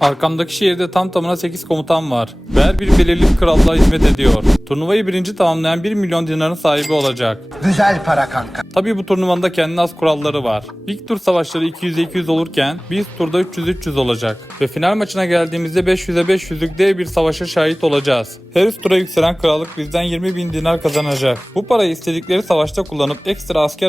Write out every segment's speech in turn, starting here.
Arkamdaki şehirde tam tamına 8 komutan var. Ve her biri belirli bir krallığa hizmet ediyor. Turnuvayı birinci tamamlayan 1 milyon dinarın sahibi olacak. Güzel para kanka. Tabii bu turnuvanın da kendine az kuralları var. İlk tur savaşları 200'e 200 olurken bir üst turda 300-300 olacak. Ve final maçına geldiğimizde 500'e 500'lük dev bir savaşa şahit olacağız. Her üst tura yükselen krallık bizden 20 bin dinar kazanacak. Bu parayı istedikleri savaşta kullanıp ekstra asker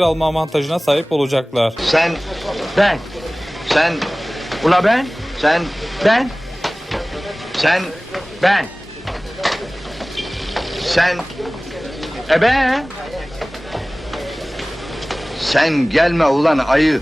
alma avantajına sahip olacaklar. Sen, ben, sen, ula ben, sen, ben, sen, ben, sen, e ben, sen gelme ulan ayı.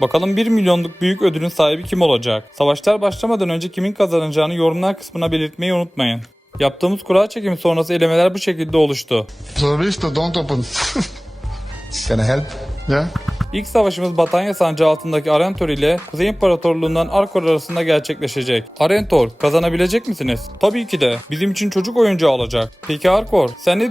Bakalım 1 milyonluk büyük ödülün sahibi kim olacak? Savaşlar başlamadan önce kimin kazanacağını yorumlar kısmına belirtmeyi unutmayın. Yaptığımız kura çekimi sonrası elemeler bu şekilde oluştu. So visto, don't open. Can I help? yeah? İlk savaşımız Batanya sancağı altındaki Arentor ile Kuzey İmparatorluğundan Arkor arasında gerçekleşecek. Arentor kazanabilecek misiniz? Tabii ki de. Bizim için çocuk oyuncağı olacak. Peki Arkor sen ne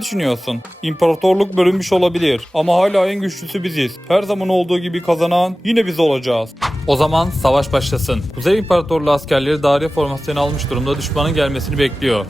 düşünüyorsun? İmparatorluk bölünmüş olabilir ama hala en güçlüsü biziz. Her zaman olduğu gibi kazanan yine biz olacağız. O zaman savaş başlasın. Kuzey İmparatorluğu askerleri daire formasyonu almış durumda düşmanın gelmesini bekliyor.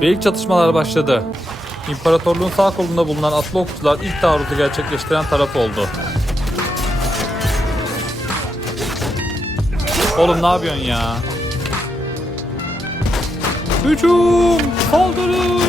Ve ilk çatışmalar başladı. İmparatorluğun sağ kolunda bulunan atlı okçular ilk taarruzu gerçekleştiren taraf oldu. Oğlum ne yapıyorsun ya? Hücum! Saldırın!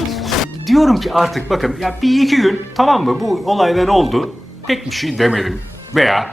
Diyorum ki artık bakın ya bir iki gün tamam mı bu olaylar oldu. Pek bir şey demedim. Veya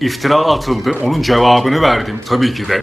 iftira atıldı onun cevabını verdim tabii ki de.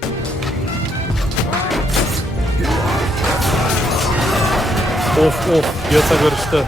Of of yasa karıştı.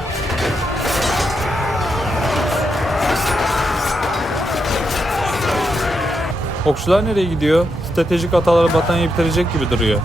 Okçular nereye gidiyor? Stratejik hataları Batanya'yı bitirecek gibi duruyor.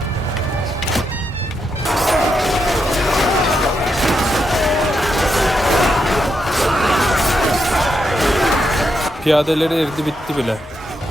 Piyadeleri eridi bitti bile.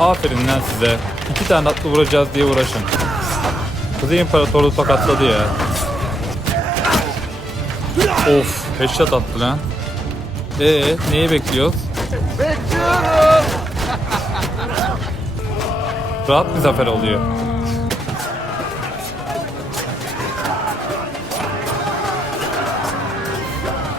Aferin lan size. İki tane atlı vuracağız diye uğraşın. Kuzey İmparatorluğu tokatladı ya. Of headshot attı lan. Ee neyi bekliyoruz? Rahat bir zafer oluyor.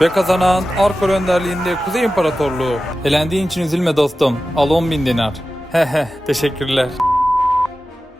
Ve kazanan Arkor önderliğinde Kuzey İmparatorluğu. Elendiğin için üzülme dostum. Al 10 bin dinar. Hehe teşekkürler.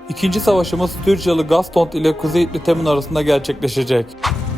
İkinci savaşımız Stürcalı Gastont ile Kuzeyitli Temun arasında gerçekleşecek.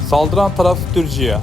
Saldıran taraf Stürcia.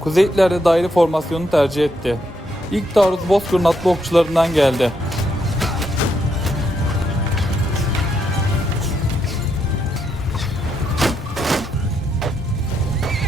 Kuzeyitler de daire formasyonu tercih etti. İlk taarruz Bozkır'ın atlı okçularından geldi.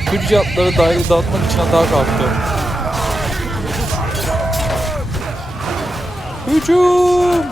Stürci atları daire dağıtmak için atağa kalktı. Hücum!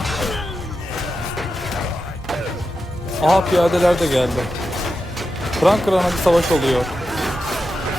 Aha piyadeler de geldi. Kıran kırana bir savaş oluyor.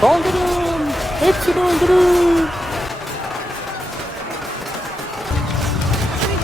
Saldırın! Hepsini öldürün!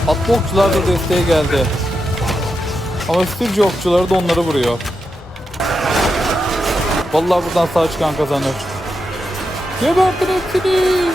Atlı okçular da desteğe geldi. Ama Stürcü okçuları da onları vuruyor. Vallahi buradan sağ çıkan kazanır. Gebertin hepsini!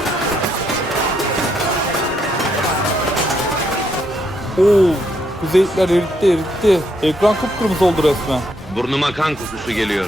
Oo, Kuzeyitler eritti eritti. Ekran kıpkırmızı oldu resmen. Burnuma kan kokusu geliyor.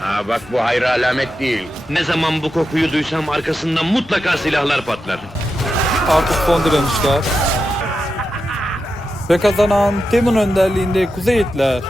Ha bak bu hayra alamet değil. Ne zaman bu kokuyu duysam arkasından mutlaka silahlar patlar. Artık son direnişler. Ve kazanan Temun önderliğinde Kuzeyitler.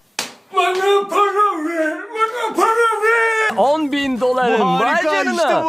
10 bin dolarım vay canına.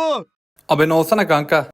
Abone olsana kanka.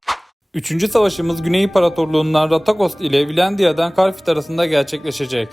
Üçüncü savaşımız Güney İmparatorluğu'ndan Ratakost ile Vilandia'dan Karfit arasında gerçekleşecek.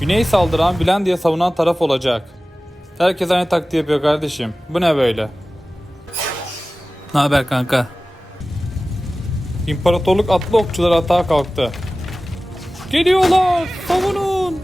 Güney saldıran Vilandia savunan taraf olacak. Herkes aynı taktiği yapıyor kardeşim. Bu ne böyle? Ne haber kanka? İmparatorluk atlı okçular atağa kalktı. Geliyorlar! Savunun!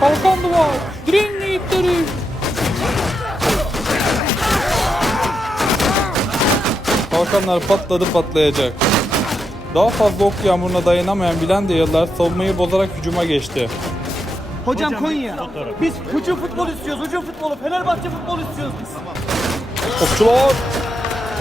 Kalkan duvar! Direnin yiğitleri! Kalkanlar patladı patlayacak. Daha fazla ok yağmuruna dayanamayan Bilandiyalılar savunmayı bozarak hücuma geçti. Hocam Konya. Biz hücum futbol istiyoruz. Hücum futbolu. Fenerbahçe futbol istiyoruz biz. Okçular.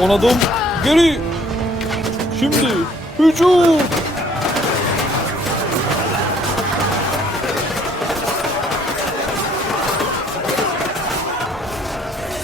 On adım geri. Şimdi hücum.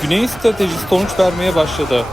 Güney'in stratejisi sonuç vermeye başladı.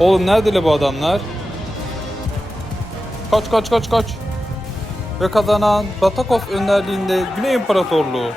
Oğlum nerede bu adamlar? Kaç kaç kaç kaç. Ve kazanan Batakos önderliğinde Güney İmparatorluğu.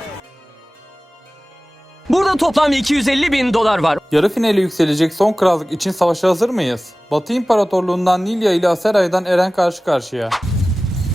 Burada toplam 250 bin dolar var. Yarı finale yükselecek son krallık için savaşa hazır mıyız? Batı İmparatorluğundan Nilya ile Aseray'dan Eren karşı karşıya.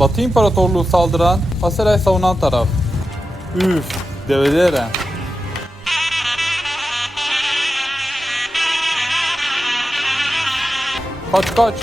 Batı İmparatorluğu saldıran, Aseray savunan taraf. Üf, develi Eren. Kaç kaç.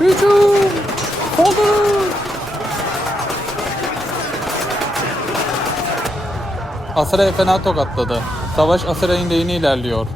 Hücum! Saldırın! Asaray'a fena tokatladı. Savaş Asaray'ın lehine ilerliyor.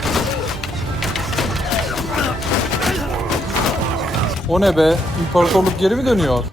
O ne be? İmparatorluk geri mi dönüyor?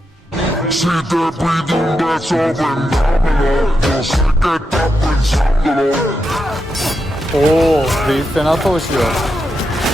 Oo, reis fena savaşıyor.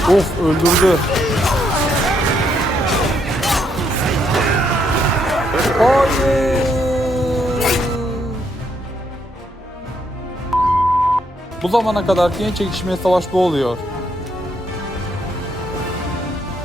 Of öldürdü. Bu zamana kadar en çekişmeli savaş bu oluyor.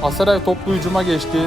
Aseray toplu hücuma geçti.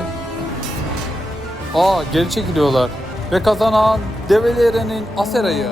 Aa geri çekiliyorlar. Ve kazanan Develi Aseray'ı.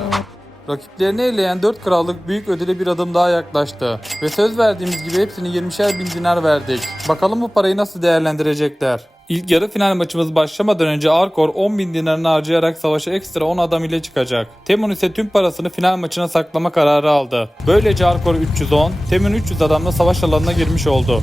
Rakiplerini eleyen 4 krallık büyük ödüle bir adım daha yaklaştı. Ve söz verdiğimiz gibi hepsini 20'şer bin dinar verdik. Bakalım bu parayı nasıl değerlendirecekler. İlk yarı final maçımız başlamadan önce Arkor 10 bin dinarını harcayarak savaşa ekstra 10 adam ile çıkacak. Temun ise tüm parasını final maçına saklama kararı aldı. Böylece Arkor 310, Temun 300 adamla savaş alanına girmiş oldu.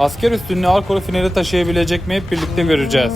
Asker üstünlüğü Arkor'u finale taşıyabilecek mi hep birlikte göreceğiz.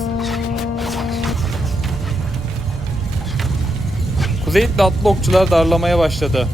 Kuzeyitli atlı okçular darlamaya başladı.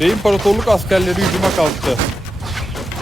Ve imparatorluk askerleri hücuma kalktı.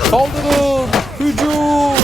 Saldırın! Hücum!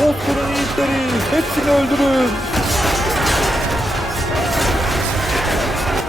Bozkır'ın yiğitleri! Hepsini öldürün!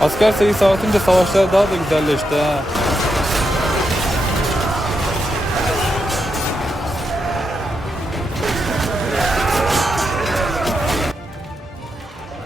Asker sayısı artınca savaşlar daha da güzelleşti ha.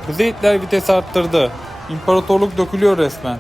Kuzey Hitler vites arttırdı. İmparatorluk dökülüyor resmen.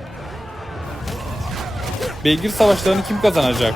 Beygir savaşlarını kim kazanacak?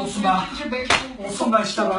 Olsun be. Olsun be işte be.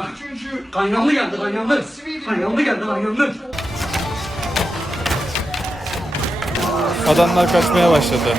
Kaynalı geldi kaynalı. Kaynalı geldi kaynalı. Adamlar kaçmaya başladı.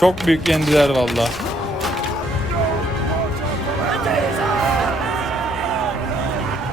Çok büyük yendiler valla.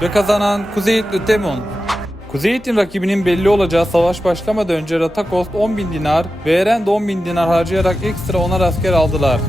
Ve kazanan Kuzey Temon. Kuzey Hit'in rakibinin belli olacağı savaş başlamadan önce Ratakost 10.000 dinar ve Eren de 10.000 dinar harcayarak ekstra 10'ar asker aldılar.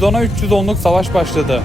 310'a 310'luk savaş başladı.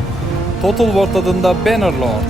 Total War tadında Bannerlord.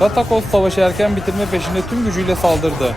Ratakost savaşı erken bitirme peşinde tüm gücüyle saldırdı.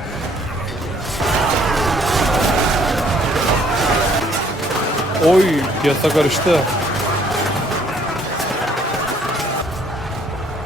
Oy piyasa karıştı.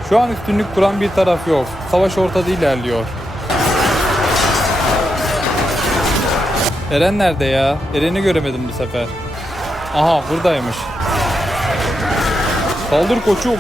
Şu an üstünlük kuran bir taraf yok. Savaş ortada ilerliyor. Eren nerede ya? Eren'i göremedim bu sefer. Aha buradaymış. Saldır koçum.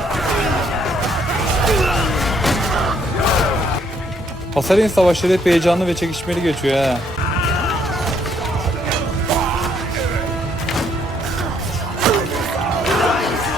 Hasar'ın savaşları hep heyecanlı ve çekişmeli geçiyor ha.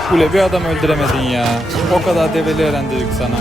Kule bir adam öldüremedin ya. O kadar develi Eren dedik sana.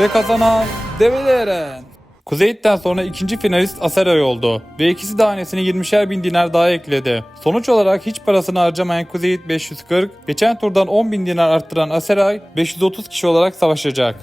Ve kazanan Develi Eren. Kuzeyit'ten sonra ikinci finalist Aseray oldu ve ikisi de hanesine 20'şer bin dinar daha ekledi. Sonuç olarak hiç parasını harcamayan Kuzeyit 540, geçen turdan 10 bin dinar arttıran Aseray 530 kişi olarak savaşacak.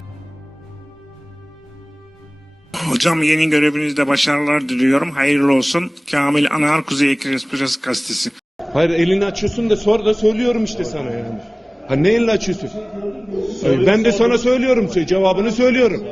Hocam yeni görevinizde başarılar diliyorum. Hayırlı olsun. Kamil Anar Kuzey Ekspres gazetesi. Hayır elini açıyorsun da sonra da söylüyorum işte sana yani. Ha ne elini açıyorsun? Ben de sana söylüyorum sö- cevabını söylüyorum.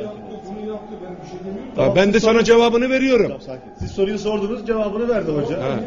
Ha, ben de sana cevabını veriyorum. Siz soruyu sordunuz cevabını verdi hoca. Ha.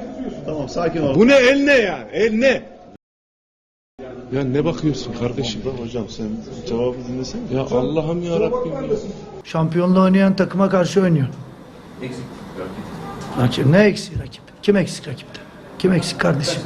Tamam sakin ol. Bu ne el ne ya? El ne? Ya ne bakıyorsun kardeşim? Hocam sen cevabı dinlesene. Ya Allah'ım ya Rabbim ya. Şampiyonluğu oynayan takıma karşı oynuyor. Eksik rakip. Ne eksik rakip? Kim eksik rakipte? Kim eksik kardeşim?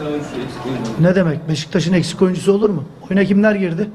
Ne demek? Beşiktaş'ın eksik oyuncusu olur mu? Oyuna kimler girdi?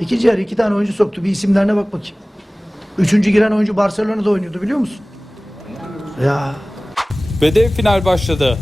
İki yarı iki tane oyuncu soktu. Bir isimlerine bak bakayım. Üçüncü giren oyuncu Barcelona'da oynuyordu biliyor musun? Ya Ve dev final başladı.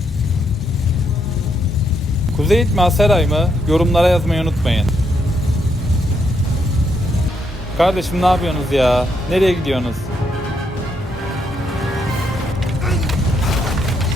Kuzey mi Aseray mı? Yorumlara yazmayı unutmayın. Kardeşim ne yapıyorsunuz ya? Nereye gidiyorsunuz?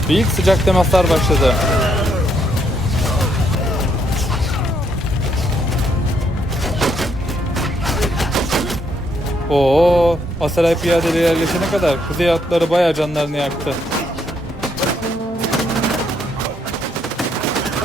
Büyük sıcak temaslar başladı. Oo, Asaray piyadeleri yerleşene kadar kuzey atları bayağı canlarını yaktı.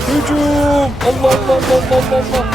Hücum! Allah Allah Allah Allah Allah!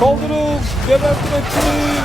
Kaldırın! Gebertin hepsini!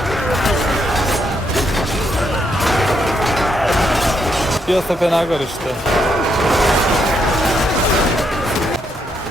Piyasa fena karıştı.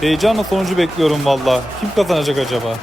Heyecanla sonucu bekliyorum valla. Kim kazanacak acaba?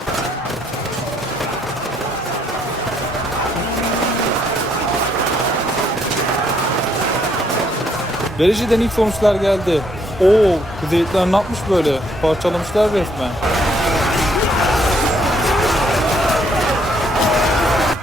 Dereceden ilk sonuçlar geldi. Oo, Kuzeyitler ne yapmış böyle? Parçalamışlar resmen.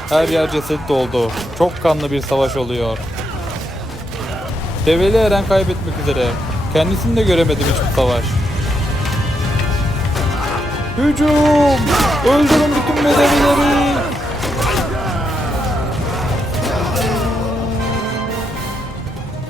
Her yer ceset doldu. Çok kanlı bir savaş oluyor. Develi Eren kaybetmek üzere. Kendisini de göremedim hiçbir savaş. Hücum! Öldürün bütün bedevileri!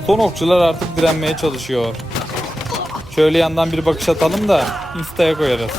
Son okçular artık direnmeye çalışıyor. Şöyle yandan bir bakış atalım da instaya koyarız.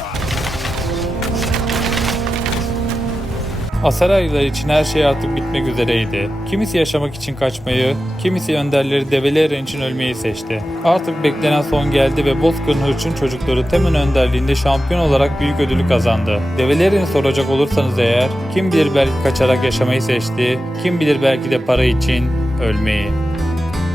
Asaraylılar için her şey artık bitmek üzereydi. Kimisi yaşamak için kaçmayı, kimisi önderleri Develi Eren için ölmeyi seçti. Artık beklenen son geldi ve Bozkır'ın Hırçın çocukları Temin önderliğinde şampiyon olarak büyük ödülü kazandı. Develi Eren'i soracak olursanız eğer, kim bilir belki kaçarak yaşamayı seçti, kim bilir belki de para için ölmeyi.